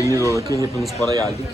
El Nido'daki Happiness Bar'a geldik.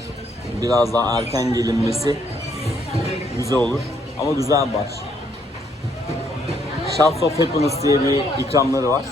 Biraz daha erken gelinmesi güzel olur. Ama güzel bar. Shots of Happiness diye bir ikramları var.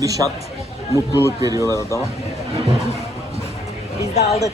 Bir shot mutluluk veriyorlar adama. Biz de aldık.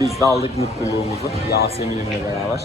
Biz de aldık mutluluğumuzu Yasemin'imle beraber.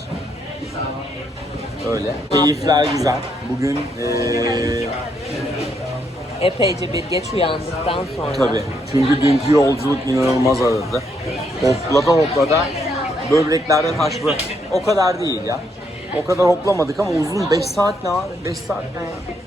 Öyle. Keyifler güzel. Bugün eee Epeyce bir geç uyandıktan sonra. tabii. Çünkü dünkü yolculuk inanılmaz aradı. Hoplata hoplata böbreklerde taş bırak. O kadar değil ya. O kadar hoplamadık ama uzun 5 saat ne abi? 5 saat ne ya?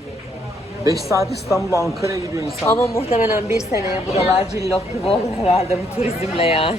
5 saat İstanbul Ankara'ya gidiyor insan. Ama muhtemelen bir seneye buralar cillop gibi olur herhalde bu turizmle yani.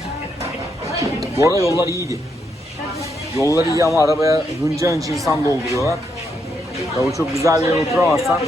Bu arada yollar iyiydi. Yollar iyi ama arabaya hınca hınç insan dolduruyorlar. Ya o çok güzel bir yere oturamazsan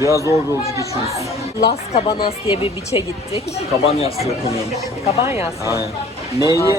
biraz zor bir yolculuk geçiyorsun. Las Cabanas diye bir biçe gittik. Kaban yastığı okunuyormuş. Kabanyas. Aynen. Neyi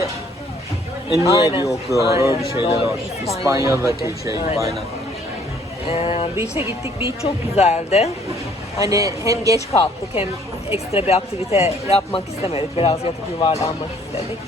en Aynen, diye okuyorlar. Öyle aynen. bir şeyler Doğru, var. İspanya'da. İspanya'daki şey gibi Aynen. aynen. Ee, beach'e gittik. Beach çok güzeldi. Hani hem geç kalktık hem ekstra bir aktivite yapmak istemedik. Biraz yatıp yuvarlanmak istedik.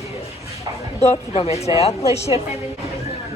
4 kilometre yaklaşık.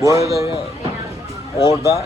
Bu arada orada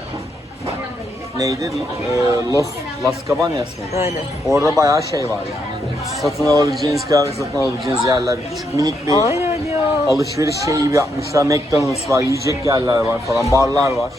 neydi? Ee, Los Las Cabañas mı? Aynen. Orada bayağı şey var yani. Satın alabileceğiniz, kıyafet satın alabileceğiniz yerler. Küçük minik bir Aynen ya. alışveriş şeyi gibi yapmışlar. McDonald's var, yiyecek yerler var falan, barlar var.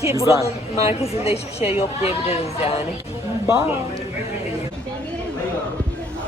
Ki Güzel. buranın merkezinde hiçbir şey yok diyebiliriz yani. Bar.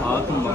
Hatun bak.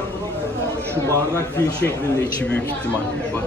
Şu bardak fil şeklinde içi büyük ihtimal. Bak.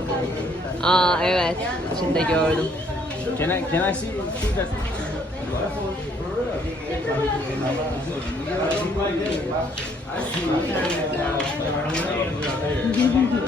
Aa evet. İçinde gördüm. Can I, can I see, see that?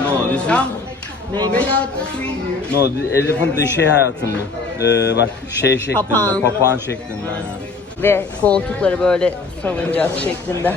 No, this is... No, the elephant de şey hayatım bu. Ee, bak şey şeklinde, Papağan. papağan şeklinde. Ve koltukları böyle salıncak şeklinde.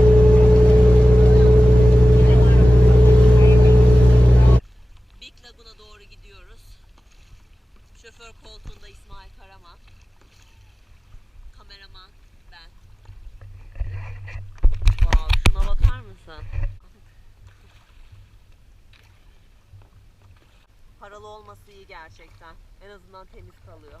Gerçekten. En azından temiz kalıyor.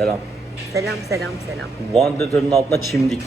Selam. Selam selam selam. Wanderer'ın altına çimdik.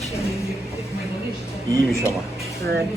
İyiymiş ama. Evet.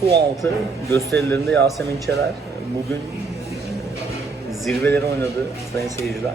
Su altı gösterilerinde Yasemin Çeler bugün zirveleri oynadı sayın seyirciler.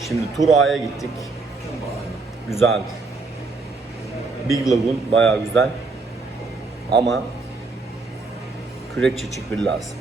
Şimdi Tur A'ya gittik. Güzel. Big Lagoon bayağı güzel. Ama kürek çiçik bir lazım.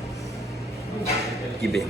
Gibi.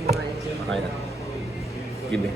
Aynen. Gibi.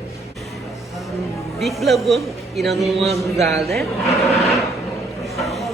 Big Lagoon inanılmaz güzeldi.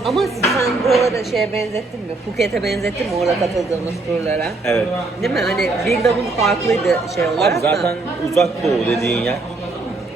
Ama sen buraları şeye benzettin mi? Phuket'e benzettin mi orada katıldığımız turlara? Evet. Değil mi? Hani Big Lagoon farklıydı şey olarak Abi zaten uzak doğu dediğin yer.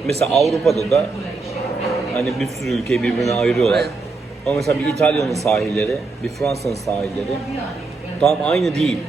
Mesela Avrupa'da da hani bir sürü ülkeyi birbirine ayırıyorlar. Evet. Ama mesela bir İtalya'nın sahilleri, bir Fransa'nın sahilleri tam aynı değil.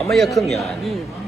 Ama yakın yani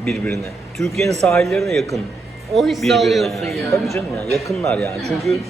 birbirine. Türkiye'nin sahillerine yakın da o hissi birbirine. alıyorsun yani. ya. Tabii canım yani yakınlar yani. Çünkü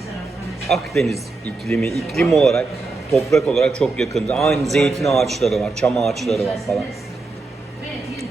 Akdeniz iklimi, iklim olarak, toprak olarak çok yakın. Aynı zeytin ağaçları var, çam ağaçları var falan.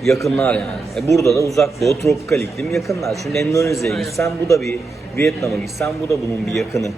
Yakınlar yani. E burada da uzak doğu tropikal iklim yakınlar. Şimdi Endonezya'ya gitsen bu da bir, Vietnam'a gitsen bu da bunun bir yakını.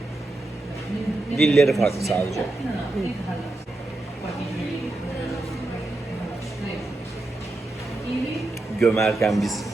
Dilleri farklı sadece. Gömerken biz.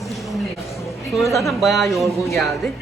Sonra zaten bayağı yorgun geldik.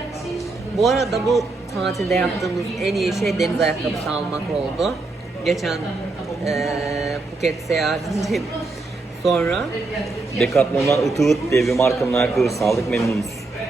Bu arada bu tatilde yaptığımız en iyi şey deniz ayakkabısı almak oldu. Geçen eee Phuket seyahatinden sonra. Decathlon'dan Itıvıt diye bir markanın ayakkabısını aldık memnunuz.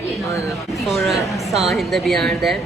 Aynen. Sonra sahilde bir yerde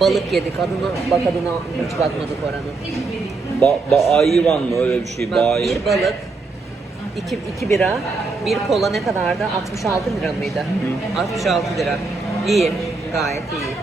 balık yedik. Adını bak adına hiç bakmadık oranın. Ba, ba Ayvan mı öyle bir şey? Bak, Ba bir balık, iki, iki bira, bir kola ne kadardı? 66 lira mıydı? 66 lira. İyi, gayet iyi.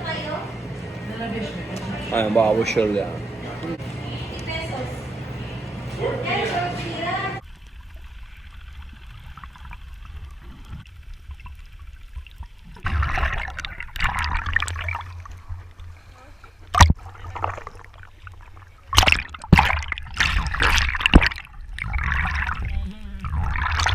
Aynen bayağı başarılı yani.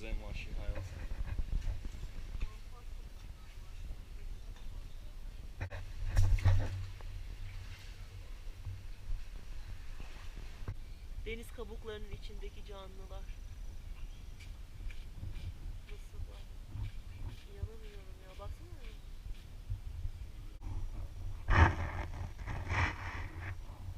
Varız en vahşi hayvan. Deniz kabuklarının içindeki canlılar.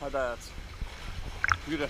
Hadi hayat. Yürü.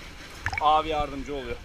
Abi yardımcı oluyor.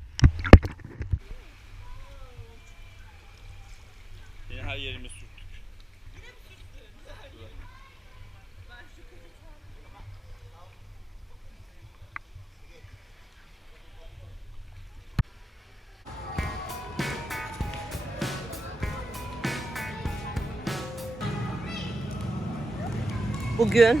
Bugün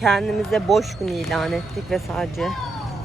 kendimize boş gün ilan ettik ve sadece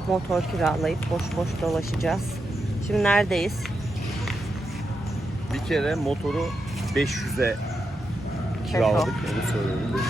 motor kiralayıp boş boş dolaşacağız. Şimdi neredeyiz? Bir kere motoru 500'e kiraladık. Onu söyleyelim.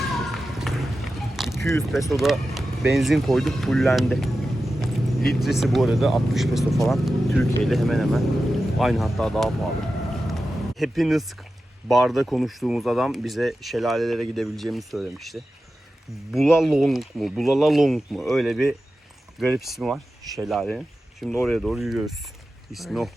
200 pesoda benzin koyduk fullendi. Litresi bu arada 60 peso falan. Türkiye ile hemen hemen aynı hatta daha pahalı. Happiness barda konuştuğumuz adam bize şelalelere gidebileceğimizi söylemişti. Bulalong mu? Bulalalong mu? Öyle bir garip ismi var şelalenin. Şimdi oraya doğru yürüyoruz. İsmi o.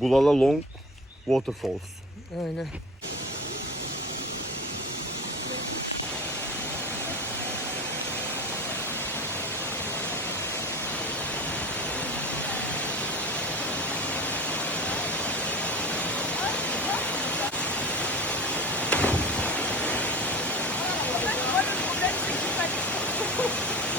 Bulalalong Waterfalls. Aynen.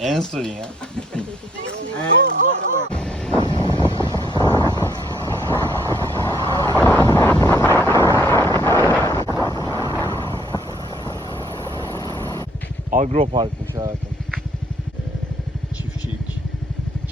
Answering ya. Agroparkmış hayatım. Ee, çiftçilik.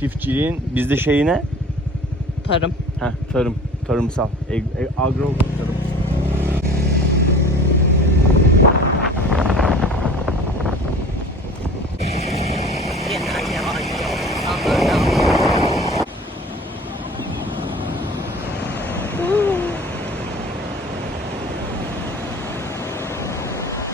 Çiftçiliğin bizde şeyi ne? Tarım. Heh, tarım. Tarımsal. E, e, agro tarım.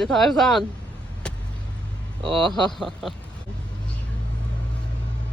Hadi Tarzan. Oha.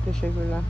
Teşekkürler.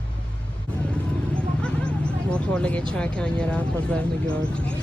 Motorla geçerken yerel pazarını gördük.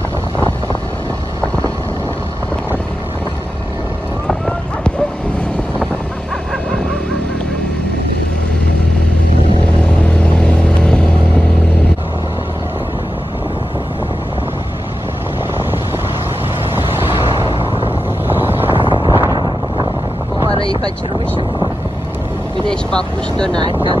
Güneş batmış dönerken.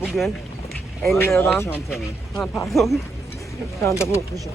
Bugün 50 liradan Ha pardon. Çantamı unutmuşum.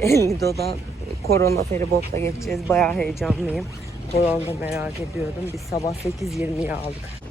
50 dodan korona feribotla geçeceğiz. Bayağı heyecanlıyım. Korona merak ediyordum. Biz sabah 8.20'ye aldık.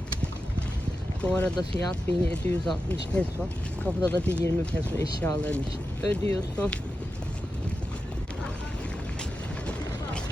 Bu arada fiyat 1760 peso. Kapıda da bir 20 peso eşyaların için ödüyorsun.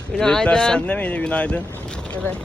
Biletler Günaydın. sende miydi? Günaydın. Evet.